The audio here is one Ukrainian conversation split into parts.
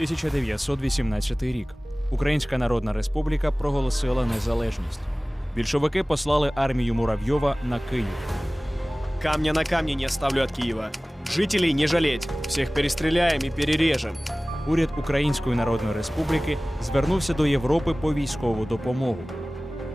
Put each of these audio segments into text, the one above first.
1918 рік. Українська Народна Республіка проголосила незалежність. Більшовики послали армію Муравйова на Київ. Камня на камне не оставлю от Киева. Жителей не жалеть. Всех перестреляем и перережем. Уряд Української Народної Республіки звернувся до Європи по військову допомогу.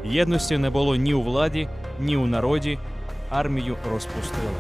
Єдності не було ні у владі, ні у народі. Армію розпустили.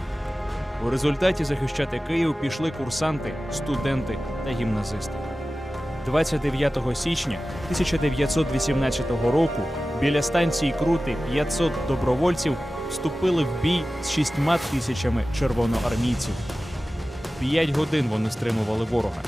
У результаті захищати Київ пішли курсанти, студенти та гімназисти. 29 січня 1918 року біля станції Крути 500 добровольців вступили в бій з шістьма тисячами червоноармійців. П'ять годин вони стримували ворога.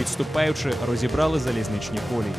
Відступаючи, розібрали залізничні колії.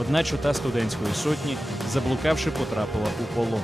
Одна чота студентської сотні, заблукавши, потрапила у полон.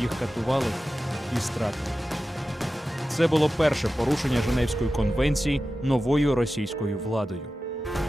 Їх катували і стратили. Це було перше порушення Женевської конвенції новою російською владою.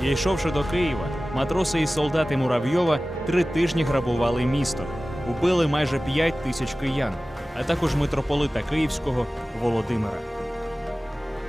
І йшовши до Києва, матроси і солдати Муравйова три тижні грабували місто, убили майже п'ять тисяч киян, а також митрополита Київського Володимира.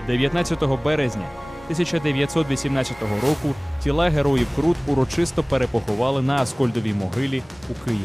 19 березня 1918 року тіла героїв Крут урочисто перепоховали на Аскольдовій могилі у Києві.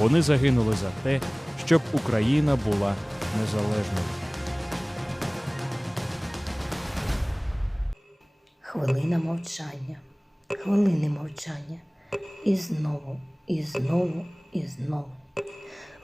Вони загинули за те, щоб Україна була незалежною. Хвилина мовчання, хвилини мовчання. І знову, і знову, і знову.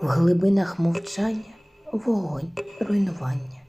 В глибинах мовчання вогонь, руйнування,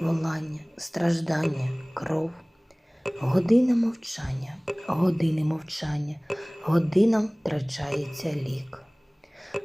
волання, страждання, кров. Година мовчання, години мовчання, годинам втрачається лік.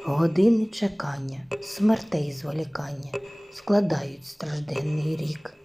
Години чекання, смертей зволікання складають стражденний рік.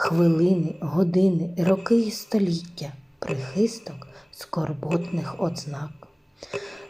Хвилини, години, роки і століття, прихисток скорботних ознак.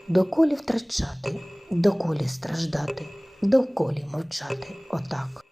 Доколі втрачати, доколі страждати, доколі мовчати отак.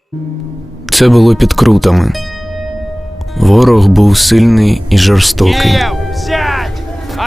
Це було під крутами. Ворог був сильний і жорстокий. Киев, сядь!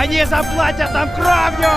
Они заплатят нам кровью!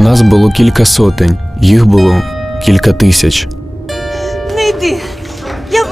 Нас було кілька сотень, їх було кілька тисяч. Не йди.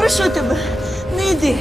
Прошу тебе, не йди.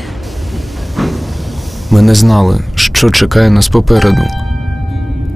Ми не знали, що чекає нас попереду.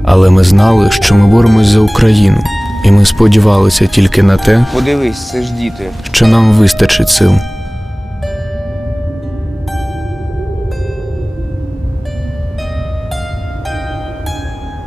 Але ми знали, що ми боремось за Україну, і ми сподівалися тільки на те, Подивись, це ж діти. що нам вистачить сил.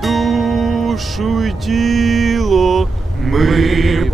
Душу й тіло ми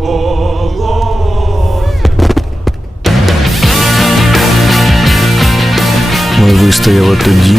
Ми вистояли тоді,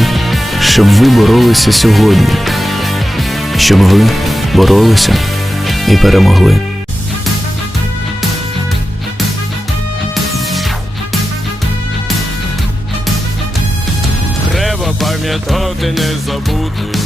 щоб ви боролися сьогодні, щоб ви боролися і перемогли. Треба пам'ятати, не забути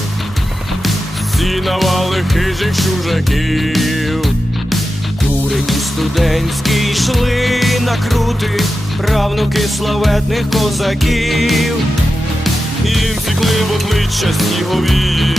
всі навали хижих чужаків. Курені студентські йшли на крути, правнуки славетних козаків. Їм сікли в обличчя снігові,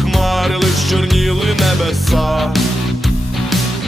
хмарили, чорніли небеса.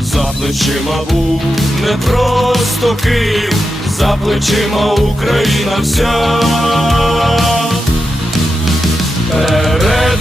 За плечима був не просто Київ, за плечима Україна вся. Перед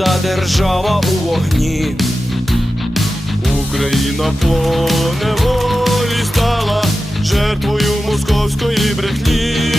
молода держава у вогні. Україна по неволі стала жертвою московської брехні.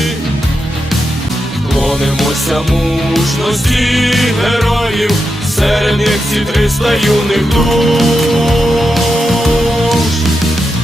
Клонимося мужності героїв, серед них ці триста юних душ.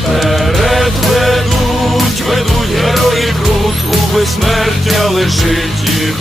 Перед ведуть, ведуть герої крут, у безсмертя лежить їх